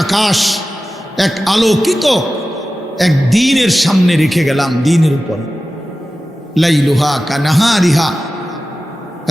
আকাশ এক আলোকিত এক দিনের সামনে রেখে গেলাম দিনের উপর। লাইলুহা কানাহারিহা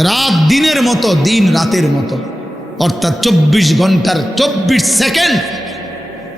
রাত দিনের মতো, দিন রাতের মতো। অর্থাৎ চব্বিশ ঘণ্টার চব্বিশ সেকেন্ড।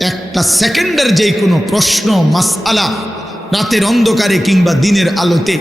একটা সেকেন্ডের যে কোনো প্রশ্ন, মাসআলা রাতের অন্ধকারে কিংবা দিনের আলোতে,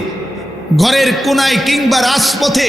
ঘরের কোনায় কিংবা রাজপথে,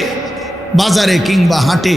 বাজারে কিংবা হাটে,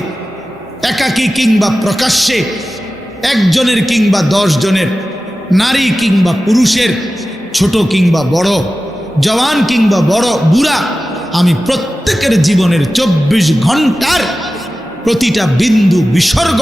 একাকী কিংবা প্রকাশ্যে একজনের কিংবা দশ জনের নারী কিংবা পুরুষের, ছোট কিংবা বড়, জওয়ান কিংবা বড়, বুড়া, আমি প্রত্যেকের জীবনের চব্বিশ ঘণ্টার প্রতিটা বিন্দু বিসর্গ,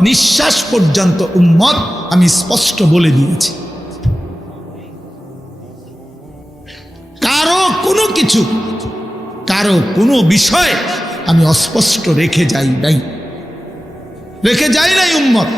নিঃশ্বাস পর্যন্ত উম্মত আমি স্পষ্ট বলে দিয়েছি। কারও কোনো কিছু, কারও কোনো বিষয় আমি অস্পষ্ট রেখে যাই নাই। রেখে যাই নাই উম্মত।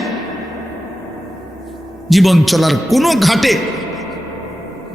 জীবন চলার কোনো ঘাটে,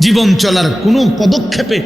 জীবন চলার কোনো পদক্ষেপে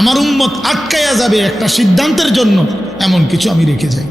আমার উম্মত আটকাইয়া যাবে একটা সিদ্ধান্তের জন্য, এমন কিছু আমি রেখে যাই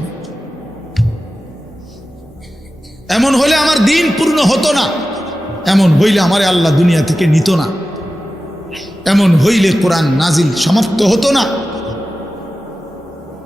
এমন হলে আমার দিন পূর্ণ হতো না, এমন হইলে আমার আল্লাহ দুনিয়া থেকে নিত না, এমন হইলে কোরআন নাজিল সমাপ্ত হতো না।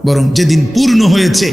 বরং যেদিন পূর্ণ হয়েছে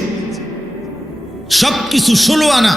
সব কিছু ষোলো আনা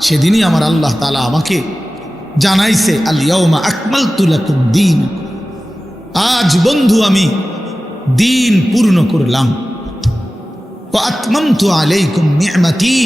সেদিনই আমার আল্লাহ তালা আমাকে জানাইছে আলিয়াউমা আকমাল তুলাকুম দিন আজ বন্ধু আমি দিন পূর্ণ করলাম। আত্মামতু আলাইকুম নিয়ামাতি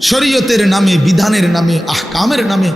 শরীয়তের নামে, বিধানের নামে, আহকামের নামে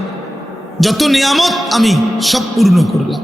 যত নিয়ামত আমি সব পূর্ণ করলাম।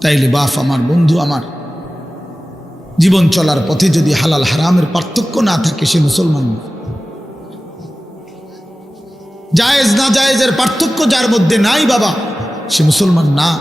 তাইলে বাফ আমার, বন্ধু আমার, জীবন চলার পথে যদি হালাল হারামের পার্থক্য না থাকে সে মুসলমান না। জায়েজ না জায়েজের পার্থক্য যার মধ্যে নাই বাবা, সে মুসলমান না।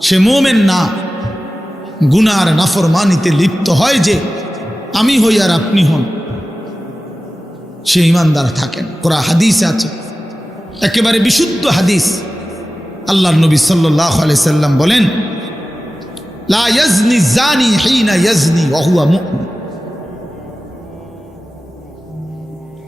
সে মোমেন না। গুনার নাফরমানিতে লিপ্ত হয় যে, আমি হই আর আপনি হন। সে ইমানদার থাকেন। ওরা হাদিস আছে। একেবারে বিশুদ্ধ হাদিস। আল্লাহ নবী সাল্লাহ সাল্লাম বলেন জানি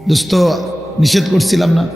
দোস্ত নিষেধ করছিলাম না।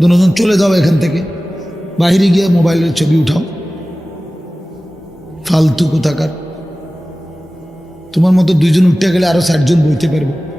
দুজন চলে যাও এখান থেকে। বাইরে গিয়ে মোবাইলের ছবি উঠাও। ফালতু কোথাকার। তোমার মতো দুইজন উঠতে গেলে আরও ষাটজন বইতে পারবে।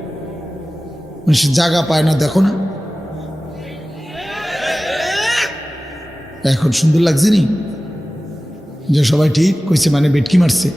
মানুষ জায়গা পায় না, দেখো না। এখন সুন্দর লাগছে নি? যে সবাই ঠিক কইছে মানে বেটকি মারছে।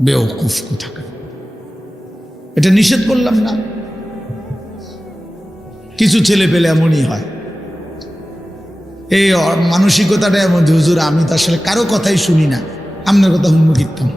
বেওকুফ কোথাকার। এটা নিষেধ করলাম না। কিছু ছেলে পেলে এমনই হয়। এই মানসিকতাটা এমন হুজুর, আমি তো আসলে কারও কথাই শুনি না। আপনার কথা হুন্ম কীর্তন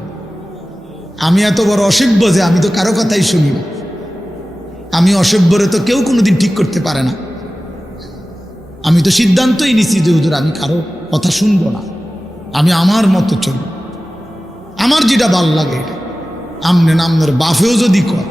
আমি এত বড় অসভ্য যে, আমি তো কারও কথাই শুনি না। আমি অসভ্যরে তো কেউ কোনোদিন ঠিক করতে পারে না। আমি তো সিদ্ধান্তই নিছি যে, হুজুর, আমি কারও কথা শুনব না। আমি আমার মতো চলব। আমার যেটা ভালো লাগে এটা। আমনে নামনের বাফেও যদি কর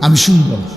আমি শুনব না।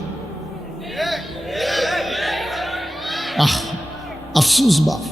আফসুস বাপ,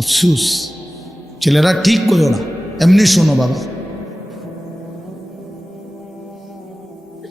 আফসুস। ছেলেরা ঠিক করো না, এমনি শোনো বাবা।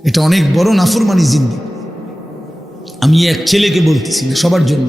এটা অনেক বড় নাফরমানি জিন্দি। আমি এক ছেলেকে বলতেছি না সবার জন্য।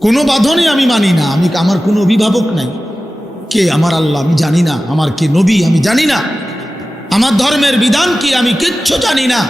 কোনো বাঁধনই আমি মানি না, আমি আমার কোনো অভিভাবক নাই। কে আমার আল্লাহ আমি জানি না, আমার কে নবী আমি জানি না। আমার ধর্মের বিধান কি আমি কিচ্ছু জানি না।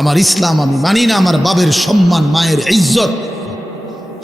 আমার ইসলাম আমি মানি না, আমার বাবের সম্মান, মায়ের ইজ্জত।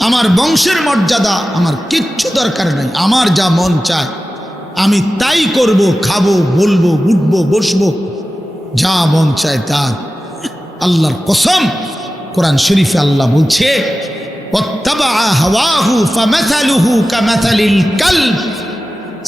আমার বংশের মর্যাদা আমার কিচ্ছু দরকার নাই, আমার যা মন চায়। আমি তাই করব, খাব, বলব, উঠবো, বসবো, যা মন চায় তা আল্লাহর কসম, কোরআন শরীফে আল্লাহ বলছে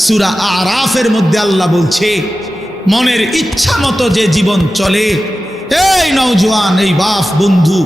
সুরা আরাফের মধ্যে আল্লাহ বলছে, মনের ইচ্ছা মতো যে জীবন চলে এই নওজোয়ান এই বাপ বন্ধু।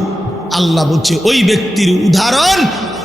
আল্লাহ বলছে, ওই ব্যক্তির উদাহরণ,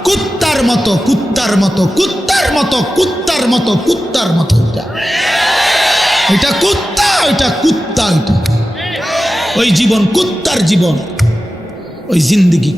কুত্তার মতো কুত্তার মতো কুত্তার মতো কুত্তার মতো কুত্তার মতো। এটা কুত্তা ওইটা কুত্তা ওইটা ওই জীবন কুত্তার জীবন, ওই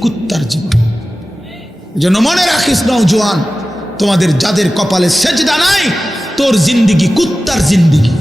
কুত্তার জীবন। যেন মনে রাখিস নওজোয়ান তোমাদের যাদের কপালে সেজদা নাই, তোর জিন্দিগি কুত্তার জিন্দিগি।